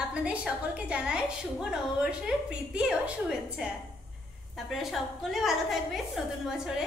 আপনাদের সকলকে জানাই শুভ নববর্ষের প্রীতি ও শুভেচ্ছা। আপনারা সকলে ভালো থাকবেন নতুন বছরে,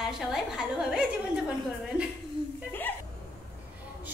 আর সবাই ভালোভাবে জীবনযাপন করবেন।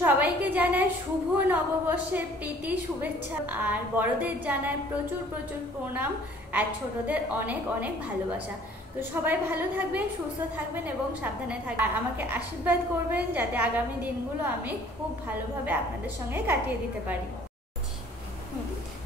সবাইকে জানায় শুভ নববর্ষের প্রীতি, শুভেচ্ছা, আর বড়দের জানায় প্রচুর প্রচুর প্রণাম, আর ছোটদের অনেক অনেক ভালোবাসা। তো সবাই ভালো থাকবেন, সুস্থ থাকবেন এবং সাবধানে থাকবেন। আর আমাকে আশীর্বাদ করবেন যাতে আগামী দিনগুলো আমি খুব ভালোভাবে আপনাদের সঙ্গে কাটিয়ে দিতে পারি।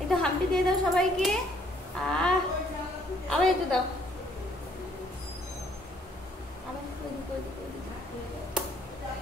একটু হাম্পি দিয়ে দাও সবাইকে। আহ আবার একটু দাও।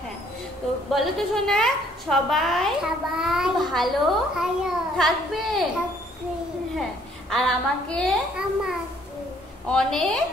হ্যাঁ তো বলো তো শোনা সবাই ভালো থাকবে? হ্যাঁ আর আমাকে অনেক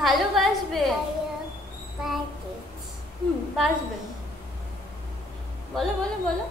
ভালোবাসবে। বাসবেন বলো বলো বলো।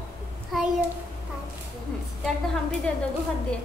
একটা হাম্পি দিয়ে দাও দু হাত দিয়ে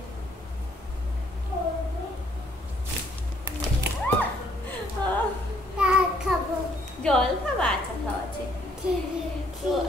জল খাবা? আচ্ছা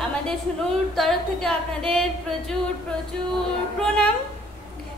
আমাদের শুনুর তরফ থেকে আপনাদের প্রচুর প্রচুর প্রণাম,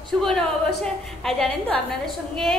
শুভ নববর্ষে। আর জানেন তো, আপনাদের সঙ্গে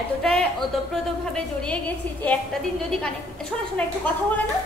এতটাই ওতপ্রোতভাবে জড়িয়ে গেছি যে একটা দিন যদি কানেক্ট শোনা শোনা, একটু কথা বলে না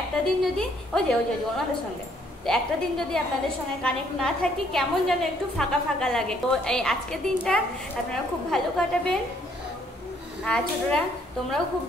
একটা দিন যদি ওই যে ওই যে, ওনাদের সঙ্গে। তো একটা দিন যদি আপনাদের সঙ্গে কানেক্ট না থাকি কেমন যেন একটু ফাঁকা ফাঁকা লাগে। তো এই আজকের দিনটা আপনারা খুব ভালো কাটাবেন। আর ছোটরা তোমরাও খুব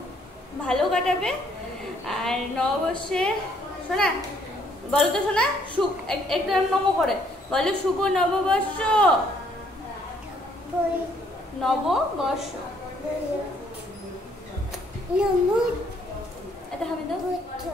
ভালো কাটাবে। আর নববর্ষে শোনা বলো তো শোনা শুভ এক- একটু নম করে। বলো শুভ নববর্ষ। নববর্ষ। এটা হবে তো?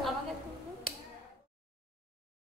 আমাকে